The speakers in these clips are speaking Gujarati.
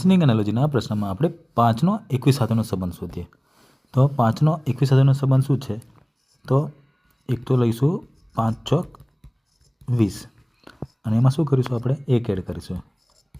લિસનિંગ એનાલોજીના પ્રશ્નમાં આપણે પાંચનો એકવીસ સાથેનો સંબંધ શોધીએ. તો પાંચનો એકવીસ સાથેનો સંબંધ શું છે? તો એક તો લઈશું પાંચ ચોક વીસ. અને એમાં શું કરીશું આપણે? એક એડ કરીશું.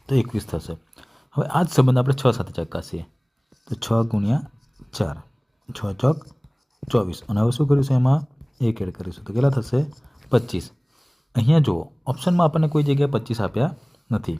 તો એકવીસ થશે. હવે આ જ સંબંધ આપણે છ સાથે ચકાસીએ. તો છ ગુણ્યા ચાર. છ ચોક ચોવીસ. અને હવે શું કરીશું એમાં? એક એડ કરીશું. તો કેટલા થશે? પચીસ. અહીંયા જુઓ ઓપ્શનમાં આપણને કોઈ જગ્યાએ પચીસ આપ્યા નથી.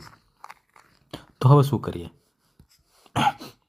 તો હવે શું કરીએ?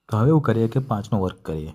તો હવે એવું કરીએ કે પાંચનો વર્ગ કરીએ.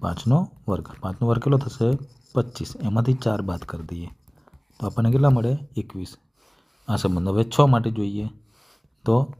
પાંચનો વર્ગ. પાંચનો વર્ગ કેટલો થશે? પચીસ. એમાંથી ચાર બાદ કરી દઈએ. તો આપણને કેટલા મળે? એકવીસ. આ સંબંધ હવે છ માટે જોઈએ. તો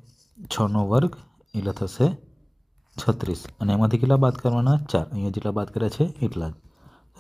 છનો વર્ગ એટલે થશે છત્રીસ. અને એમાંથી કેટલા બાદ કરવાના? ચાર. અહીંયા જેટલા બાદ કર્યા છે એટલા જ.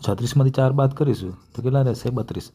છત્રીસમાંથી ચાર બાદ કરીશું તો કેટલા રહેશે? બત્રીસ.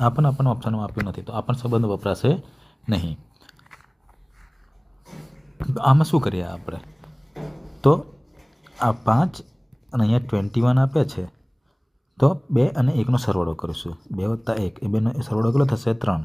આ પણ આપણને ઓપ્શનમાં આપ્યું નથી. તો આ પણ સંબંધ વપરાશે નહીં. આમાં શું કરીએ આપણે? તો આ પાંચ અને અહીંયા ટ્વેન્ટી વન આપ્યા છે. તો બે અને એકનો સરવાળો કરીશું. બે વત્તા એક, એ બેનો સરવાળો કેટલો થશે? ત્રણ.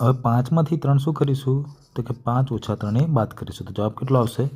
હવે પાંચમાંથી ત્રણ શું કરીશું? તો કે પાંચ ઓછા ત્રણે બાદ કરીશું. તો જવાબ કેટલો આવશે?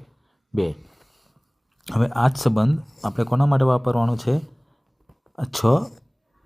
બે. હવે આ જ સંબંધ આપણે કોના માટે વાપરવાનો છે? છ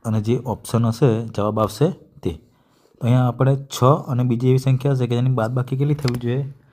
અને જે ઓપ્શન હશે, જવાબ આવશે તે. તો અહીંયા આપણે છ અને બીજી એવી સંખ્યા હશે કે જેની બાદબાકી કેટલી થવી જોઈએ?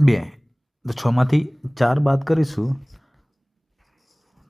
બે. તો છમાંથી ચાર બાદ કરીશું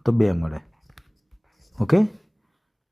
તો બે મળે. ઓકે?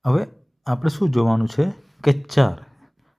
હવે આપણે શું જોવાનું છે કે ચાર.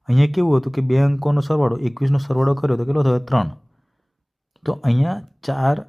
અહીંયા કેવું હતું કે બે અંકોનો સરવાળો, એકવીસનો સરવાળો કર્યો તો કેટલો થયો? ત્રણ. તો અહીંયા ચાર,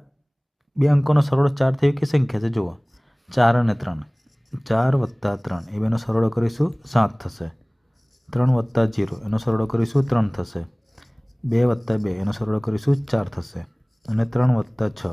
બે અંકોનો સરવાળો ચાર થયો કે સંખ્યા છે? જુઓ. ચાર અને ત્રણ. ચાર વત્તા ત્રણ. એ બેનો સરવાળો કરીશું સાત થશે. ત્રણ વત્તા જીરો. એનો સરવાળો કરીશું ત્રણ થશે. બે વત્તા બે, એનો સરવાળો કરીશું ચાર થશે અને ત્રણ વત્તા છ,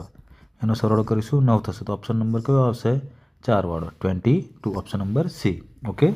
એનો સરવાળો કરીશું નવ થશે. તો ઓપ્શન નંબર કયો આવશે? ચારવાળો twenty two option number C okay